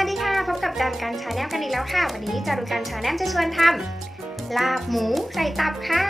วัสดีค่ะ พบกับดันการชาแนลกันอีกแล้วค่ะ วันนี้จารุการชาแนลจะชวนทำลาบหมูใส่ตับค่ะ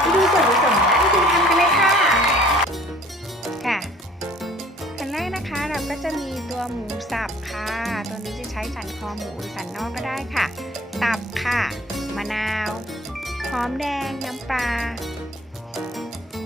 ไปดูส่วนผสมและวิธีทำกันเลยค่ะ ค่ะขั้นแรกนะคะเราก็จะมีตัวหมูสับค่ะ ตัวนี้จะใช้สันคอหมูหรือสันนอกก็ได้ค่ะ ตับค่ะ มะนาวหอมแดงน้ำปลา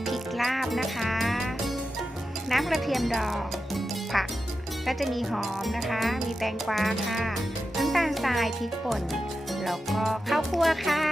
พริกลาบนะคะ น้ำกระเทียมดองผัก ก็จะมีหอมนะคะ มีแตงกวาค่ะน้ำตาลทรายพริกป่น แล้วก็ข้าวคั่วค่ะ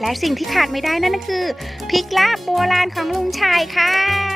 และสิ่งที่ขาดไม่ได้นั่นก็คือพริกลาบโบราณของลุงชายค่ะ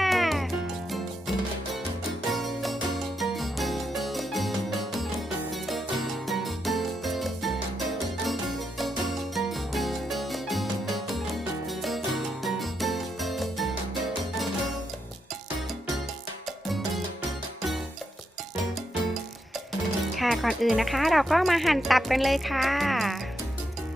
ก่อนอื่นนะคะ เราก็มาหั่นตับกันเลยค่ะ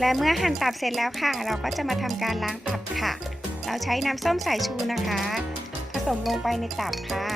และเมื่อหั่นตับเสร็จแล้วค่ะ เราก็จะมาทำการล้างตับค่ะ เราใช้น้ำส้มสายชูนะคะ ผสมลงไปในตับค่ะ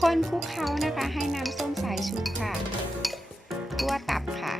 คนคลุกเคล้านะคะ ให้น้ำส้มสายชูค่ะทั่วตับค่ะ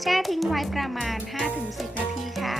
แช่ทิ้งไว้ประมาณ 5-10 นาทีค่ะ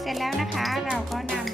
เสร็จแล้วนะคะเราก็นำ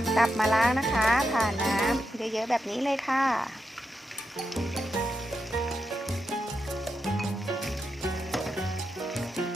นำตับมาล้างนะคะ ผ่านน้ำเยอะๆแบบนี้เลยค่ะ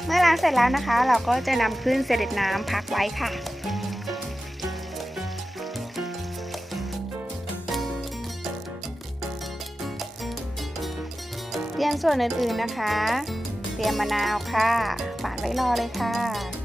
เมื่อล้างเสร็จแล้วนะคะ เราก็จะนำขึ้นเสด็จน้ำพักไว้ค่ะเตรียมส่วนอื่นๆนะคะ เตรียมมะนาวค่ะฝานไว้รอเลยค่ะ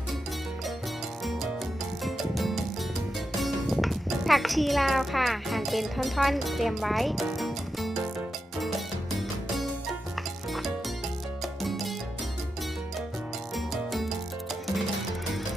ผักชีลาวค่ะ หั่นเป็นท่อนๆ เตรียมไว้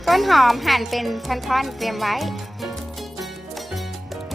ต้นหอมหั่นเป็นท่อนๆ เตรียมไว้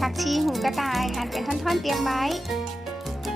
ผักชีหูกระต่ายหั่นเป็นท่อนๆ เตรียมไว้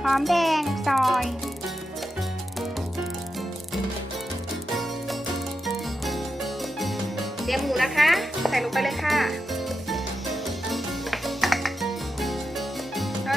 หอมแดงซอยเตรียมหมูนะคะ ใส่ลงไปเลยค่ะ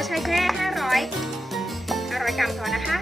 ใช้แค่ 500 500 กรัมพอนะคะ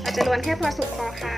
เราจะล้วนแค่พอสุกพอค่ะ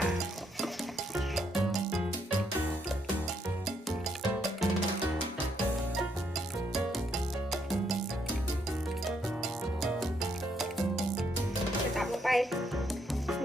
จะตับลงไป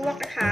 วกนะคะ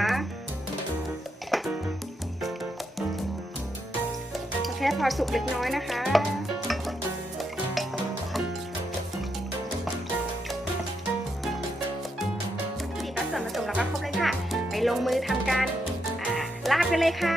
แค่พอสุกเล็กน้อยนะคะดีก็ส่วนผสมแล้วก็ครบเลยค่ะ ไปลงมือทำการลาดกันเลยค่ะ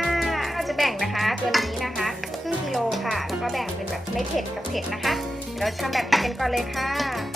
เราจะแบ่งนะคะตัวนี้นะคะครึ่งกิโลค่ะ แล้วก็แบ่งเป็นแบบไม่เผ็ดกับเผ็ดนะคะเดี๋ยวเราทำแบบเผ็ดกันก่อนเลยค่ะ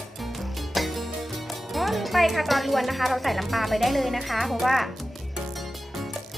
ก็ลืมไปค่ะตอนลวนนะคะ เราใส่น้ำปลาไปได้เลยนะคะ เพราะว่า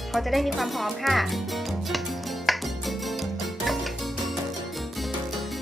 เขาจะได้มีความหอมค่ะ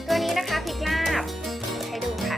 ตัวนี้นะคะพริกลาบให้ดูค่ะ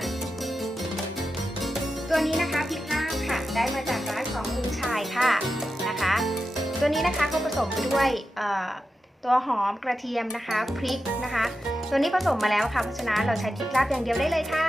ตัวนี้นะคะพริกลาบค่ะ ได้มาจากร้านของลุงชายค่ะนะคะ ตัวนี้นะคะเขาผสมไปด้วยตัวหอมกระเทียมนะคะพริกนะคะ ตัวนี้ผสมมาแล้วค่ะเพราะฉะนั้นเราใช้พริกลาบอย่างเดียวได้เลยค่ะ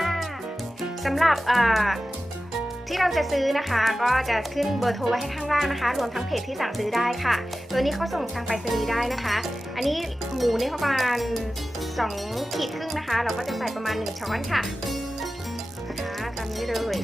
สำหรับ ที่เราจะซื้อนะคะ ก็จะขึ้นเบอร์โทรไว้ให้ข้างล่างนะคะ รวมทั้งเพจที่สั่งซื้อได้ค่ะ ตัวนี้เขาส่งทางไปรษณีย์ได้นะคะ อันนี้หมูนี่ประมาณ2ขีดครึ่งนะคะ เราก็จะใส่ประมาณ 1 ช้อนค่ะนะคะตามนี้เลย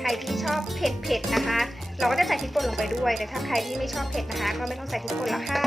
ใครที่ชอบเผ็ดๆนะคะ เราก็จะใส่พริกป่นลงไปด้วย แต่ถ้าใครที่ไม่ชอบเผ็ดนะคะ ก็ไม่ต้องใส่พริกป่นแล้วค่ะ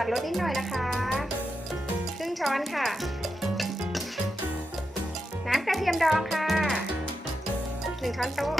ตัดรสนิดหน่อยนะคะ ครึ่งช้อนค่ะ น้ำกระเทียมดองค่ะหนึ่งช้อนโต๊ะ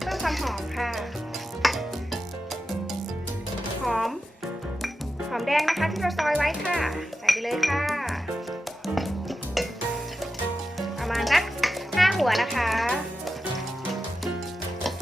เพิ่มความหอมค่ะ หอม หอมแดงนะคะที่เราซอยไว้ค่ะ ใส่ไปเลยค่ะ ประมาณสักห้าหัวนะคะ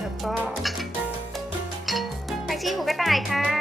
แล้วก็ผักชีหูกระต่ายค่ะ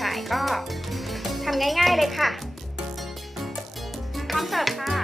ฉายก็ทำง่าย ๆเลยค่ะพร้อมเสิร์ฟค่ะ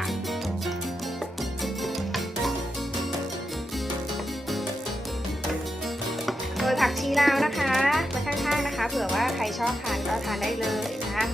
โรยผักชีลาวนะคะไว้ข้างๆนะคะ เผื่อว่าใครชอบทานก็ทานได้เลยนะ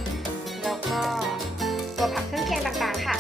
แล้วก็ตัวผักเครื่องเคียงต่างๆค่ะ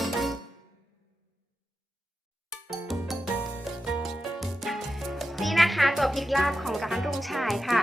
นี่นะคะตัวพริกลาบของร้านลุงชายค่ะ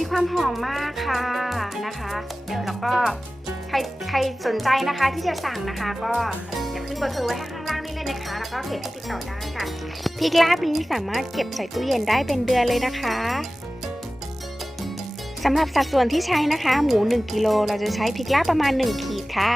มีความหอมมากค่ะนะคะ เดี๋ยวแล้วก็ใครใครสนใจนะคะที่จะสั่งนะคะ ก็เดี๋ยวขึ้นเบอร์โทรไว้ให้ข้างล่างนี่เลยนะคะ แล้วก็เพจที่ติดต่อได้ค่ะพริกลาบนี้สามารถเก็บใส่ตู้เย็นได้เป็นเดือนเลยนะคะสำหรับสัดส่วนที่ใช้นะคะ หมู 1กิโลเราจะใช้พริกลาบประมาณ 1 ขีดค่ะ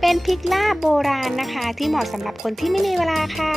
เป็นพริกลาบโบราณนะคะ ที่เหมาะสำหรับคนที่ไม่มีเวลาค่ะ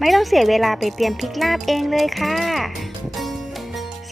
ไม่ต้องเสียเวลาไปเตรียมพริกลาบเองเลยค่ะ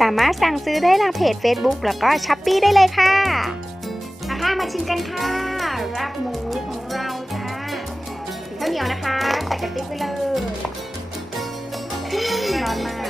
สามารถสั่งซื้อได้ทางเพจ Facebook แล้วก็ช้อปปีได้เลยค่ะอาค่ะมาชิมกันค่ะลาบหมูของเราจ้าข้าวเหนียวนะคะ ใส่กระติกไปเลยร้อนมาก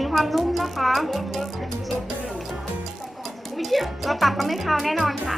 มีความนุ่มนะคะเราตับก็ไม่คาวแน่นอนค่ะ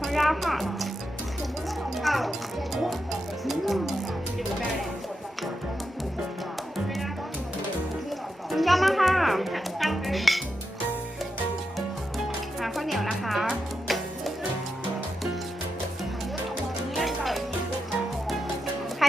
พยาค่ะ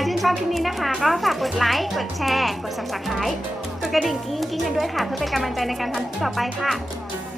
ชื่นชอบคลิปนี้นะคะ ก็ฝากกดไลค์ กดแชร์ กด subscribe กดกระดิ่งกิ้งกิ้งกันด้วยค่ะ เพื่อเป็นกำลังใจในการทำคลิปต่อไปค่ะ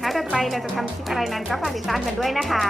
ถ้าต่อไปเราจะทำคลิปอะไรนั้นก็ฝากติดตามกันด้วยนะคะ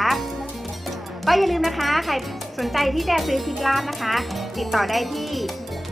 ก็อย่าลืมนะคะ ใครสนใจที่จะซื้อพริกลาบนะคะ ติดต่อได้ที่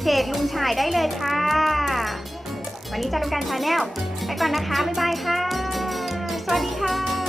เพจลุงชายได้เลยค่ะ วันนี้จะเป็นการชาแนลไปก่อนนะคะ บ๊ายบายค่ะ สวัสดีค่ะ